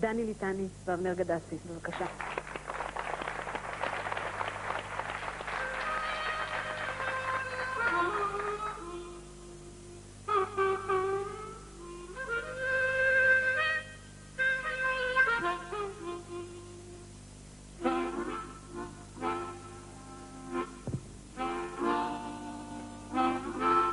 דני ליטני ואבנר גדסי. בבקשה.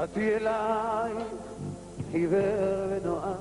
באתי אלייך עיוור ונואש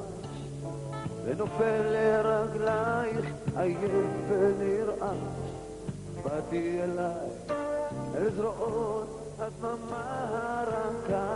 ונופל לרגלייך עייף ונרעש. באתי אלייך אל זרועות הדממה הרכה.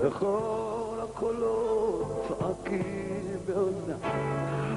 וכל הקולות צועקים באוזנה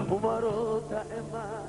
ומראות האימה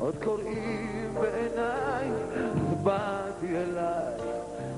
עוד קוראים בעיניי באתי אלייך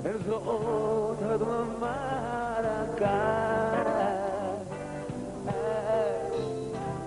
אל זרועות הדממה הרכה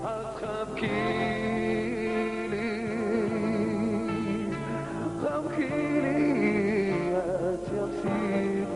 אז חבקי לי חבקי לי עד שיפסיק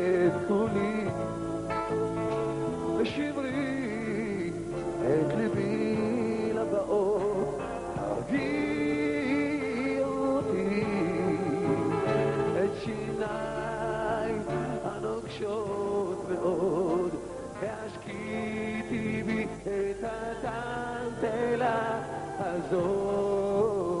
הזאת.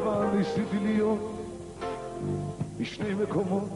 כבר ניסיתי להיות? בשני מקומות.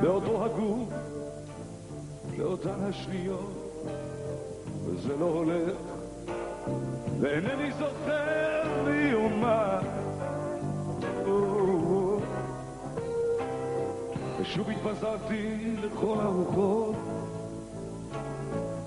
באותו הגוף באותן השניות. וזה לא הולך. ואינני זוכר מיומה. ושוב התפזרתי לכל הרוחות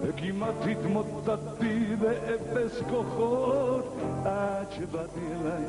וכמעט התמוטטתי באפס כוחות עד שבאתי אליי.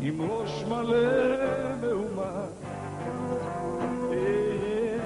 עם ראש מלא מהומה אה,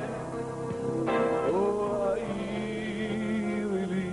לי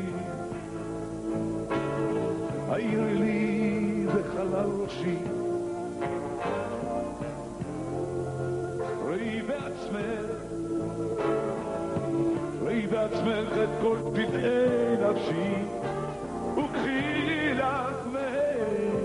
העירי לי בחלל ראשי ראי בעצמך את כל פלאי נפשי וקחי מהם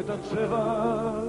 את הצבע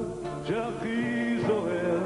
שהכי זוהר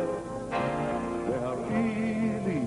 והראי לי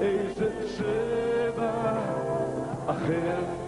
איזה צבע אחר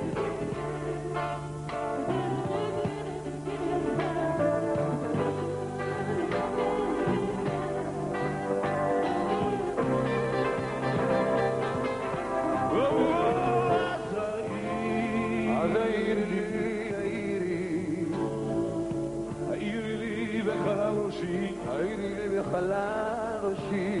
ראשי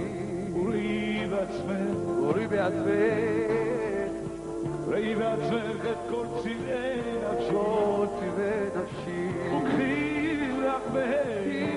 וראי בעצמך. אורי בעצמך. ראי בעצמך את כל צבעי נפשי. כל צבעי נפשי. וקחי לך מהם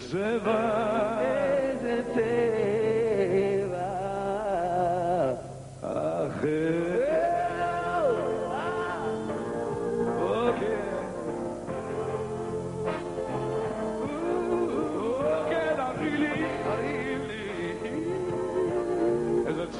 איזה צבע איזה צבע אחר אוקיי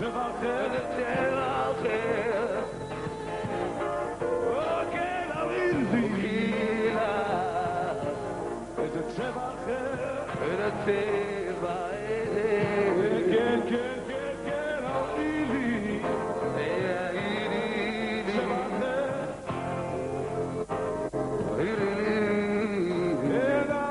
אוקיי,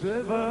צבע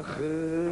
אחר